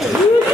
Yeah.